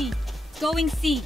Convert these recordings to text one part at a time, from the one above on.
C. Going C.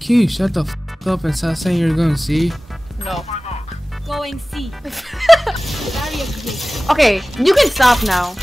Can you shut the f up and stop saying you're going to see? No. Going C. Barrier. Okay, you can stop now.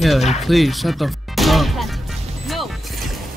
Yeah, like, please shut the f up. No.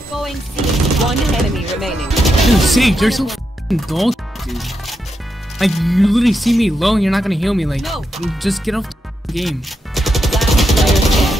Going C. One enemy remaining. Dude, Sage, you're so f***ing dull, dude. Like, you literally see me low and you're not gonna heal me. Like, No. just get off the game.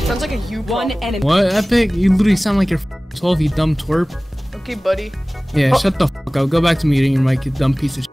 Last player standing. Sounds like a you One problem. enemy. What, Epik? You literally sound like you're f***ing 12, you dumb twerp. Okay, buddy. Yeah, Oh. shut the fuck up. Go back to muting your mic, you dumb piece of shit.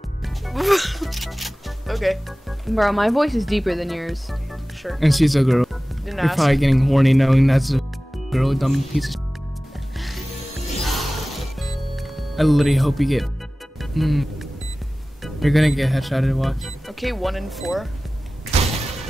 Okay, Bro, my voice is deeper than yours. sure. And she's a girl. Didn't You're ask. probably getting horny knowing that's a girl, dumb piece of shit. I literally hope you get. Mm. You're gonna get headshotted, watch. Okay, one in four.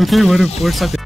Okay, what if we're sucking?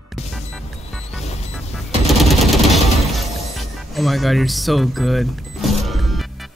Oh my god, you're so good.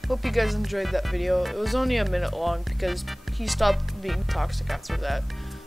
Hope you guys enjoyed that video. It was only a minute long because he stopped being toxic after that.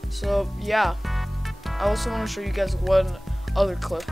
So yeah, I also want to show you guys one other clip.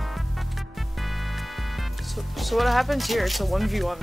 So, so what happens here? It's a 1v1,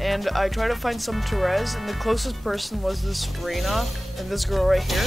and I try to find some Therese, and the closest person was this Reyna and this girl right here.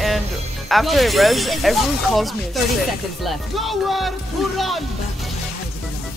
And after I res, everyone calls me a 30 sick. seconds left.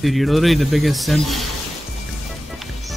Dude, you're literally the biggest simp.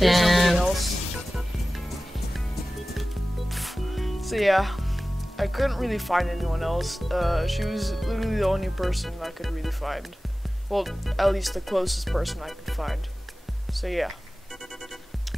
There's nobody else. So yeah, I couldn't really find anyone else. Uh, she was literally the only person I could really find. Well, at least the closest person I could find. So yeah.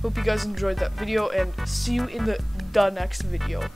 Hope you guys enjoyed that video and see you in the, the next video.